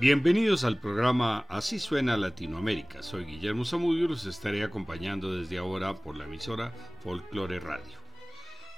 Bienvenidos al programa Así suena Latinoamérica. Soy Guillermo Zamudio y los estaré acompañando desde ahora por la emisora Folklore Radio.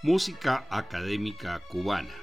Música académica cubana.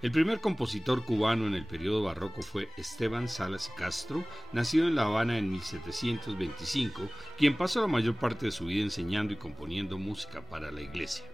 El primer compositor cubano en el periodo barroco fue Esteban Salas Castro, nacido en La Habana en 1725, quien pasó la mayor parte de su vida enseñando y componiendo música para la iglesia.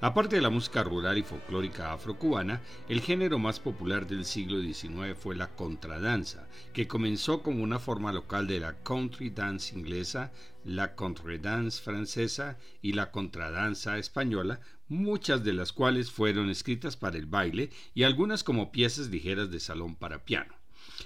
Aparte de la música rural y folclórica afrocubana, el género más popular del siglo XIX fue la contradanza, que comenzó como una forma local de la country dance inglesa, la dance francesa y la contradanza española, muchas de las cuales fueron escritas para el baile y algunas como piezas ligeras de salón para piano.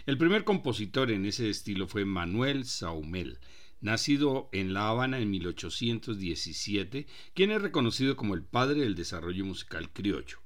El primer compositor en ese estilo fue Manuel Saumel, nacido en La Habana en 1817, quien es reconocido como el padre del desarrollo musical criollo.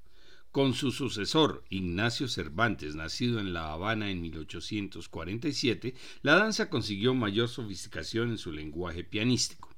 Con su sucesor, Ignacio Cervantes, nacido en La Habana en 1847, la danza consiguió mayor sofisticación en su lenguaje pianístico.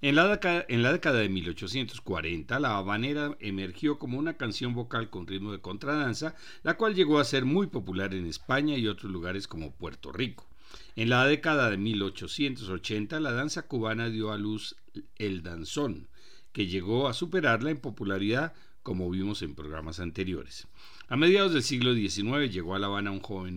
En la, década, de 1840, la habanera emergió como una canción vocal con ritmo de contradanza, la cual llegó a ser muy popular en España y otros lugares como Puerto Rico. En la década de 1880 la danza cubana dio a luz el danzón, que llegó a superarla en popularidad como vimos en programas anteriores. A mediados del siglo XIX llegó a La Habana un joven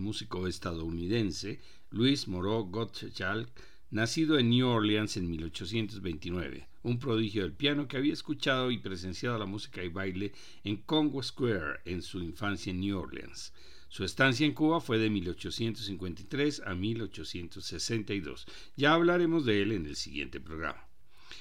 músico estadounidense, Luis Moreau Gottschalk, nacido en New Orleans en 1829, un prodigio del piano que había escuchado y presenciado la música y baile en Congo Square en su infancia en New Orleans. Su estancia en Cuba fue de 1853 a 1862. Ya hablaremos de él en el siguiente programa.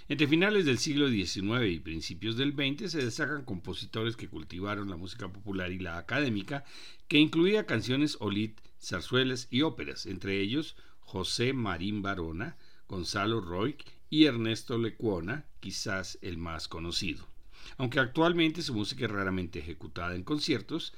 Entre finales del siglo XIX y principios del XX se destacan compositores que cultivaron la música popular y la académica, que incluía canciones olit, zarzuelas y óperas, entre ellos José Marín Barona, Gonzalo Roig y Ernesto Lecuona, quizás el más conocido. Aunque actualmente su música es raramente ejecutada en conciertos,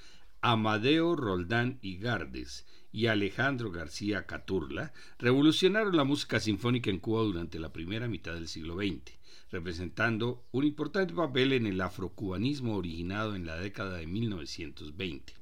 Amadeo Roldán y Gardes y Alejandro García Caturla revolucionaron la música sinfónica en Cuba durante la primera mitad del siglo XX, representando un importante papel en el afrocubanismo originado en la década de 1920.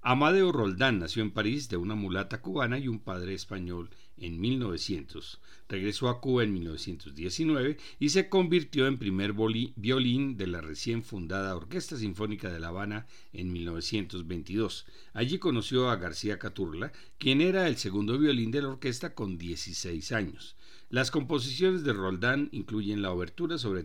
Amadeo Roldán nació en París de una mulata cubana y un padre español en 1900. Regresó a Cuba en 1919 y se convirtió en primer violín de la recién fundada Orquesta Sinfónica de La Habana en 1922. Allí conoció a García Caturla, quien era el segundo violín de la orquesta con 16 años. Las composiciones de Roldán incluyen la obertura sobre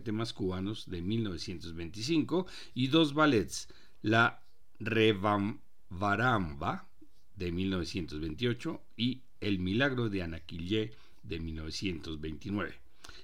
temas cubanos de 1925 y dos ballets, la Revam Varamba de 1928 y El milagro de Anaquillé de 1929.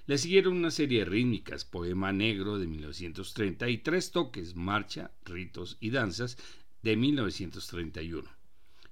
Le siguieron una serie de rítmicas, Poema Negro de 1930 y tres toques, Marcha, Ritos y Danzas de 1931.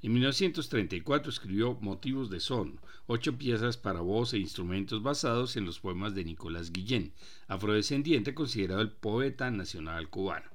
En 1934 escribió Motivos de Son, ocho piezas para voz e instrumentos basados en los poemas de Nicolás Guillén, afrodescendiente considerado el poeta nacional cubano.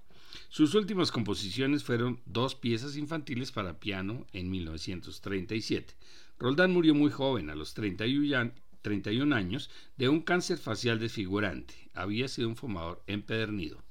Sus últimas composiciones fueron dos piezas infantiles para piano en 1937. Roldán murió muy joven, a los 31 años, de un cáncer facial desfigurante. Había sido un fumador empedernido.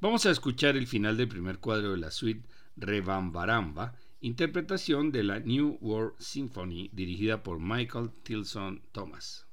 Vamos a escuchar el final del primer cuadro de la suite Rebambaramba, interpretación de la New World Symphony dirigida por Michael Tilson Thomas.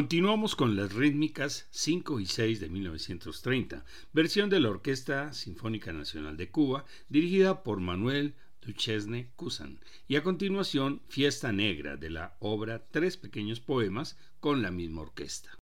Continuamos con las rítmicas 5 y 6 de 1930, versión de la Orquesta Sinfónica Nacional de Cuba, dirigida por Manuel Duchesne Cusan, y a continuación Fiesta Negra de la obra Tres pequeños poemas con la misma orquesta.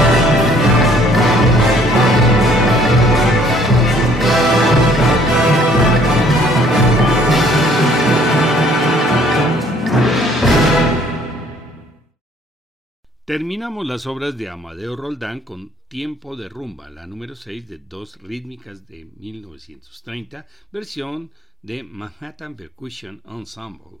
Terminamos las obras de Amadeo Roldán con Tiempo de Rumba, la número 6 de dos rítmicas de 1930, versión de Manhattan Percussion Ensemble.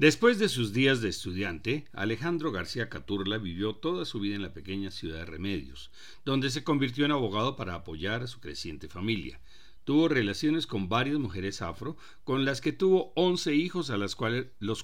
Después de sus días de estudiante, Alejandro García Caturla vivió toda su vida en la pequeña ciudad de Remedios, donde se convirtió en abogado para apoyar a su creciente familia. Tuvo relaciones con varias mujeres afro, con las que tuvo 11 hijos a los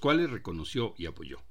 cuales reconoció y apoyó.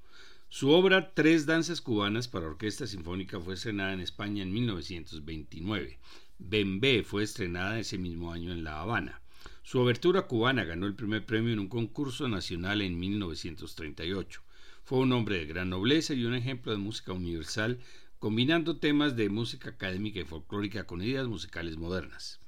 Su obra Tres danzas cubanas para orquesta sinfónica fue estrenada en España en 1929. Bembé fue estrenada ese mismo año en La Habana. Su abertura cubana ganó el primer premio en un concurso nacional en 1938. Fue un hombre de gran nobleza y un ejemplo de música universal combinando temas de música académica y folclórica con ideas musicales modernas.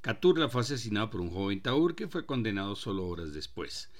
Caturla fue asesinado por un joven taur que fue condenado solo horas después.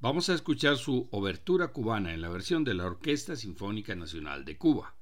Vamos a escuchar su obertura cubana en la versión de la Orquesta Sinfónica Nacional de Cuba.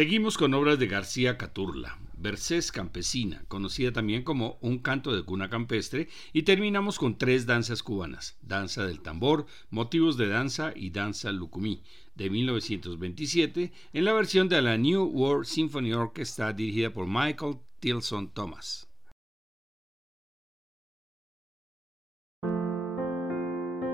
Seguimos con obras de García Caturla, Versés Campesina, conocida también como Un canto de cuna campestre, y terminamos con tres danzas cubanas, Danza del Tambor, Motivos de Danza y Danza Lucumí, de 1927, en la versión de la New World Symphony Orchestra dirigida por Michael Tilson Thomas.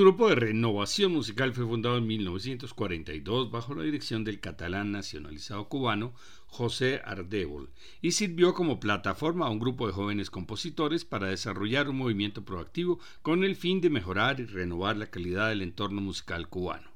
Grupo de renovación musical fue fundado en 1942 bajo la dirección del catalán nacionalizado cubano José Ardébol y sirvió como plataforma a un grupo de jóvenes compositores para desarrollar un movimiento proactivo con el fin de mejorar y renovar la calidad del entorno musical cubano.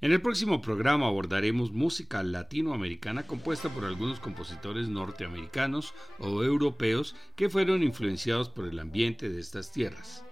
En el próximo programa abordaremos música latinoamericana compuesta por algunos compositores norteamericanos o europeos que fueron influenciados por el ambiente de estas tierras.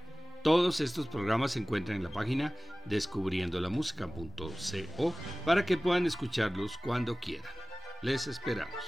Todos estos programas se encuentran en la página descubriendolamusica.co para que puedan escucharlos cuando quieran. Les esperamos.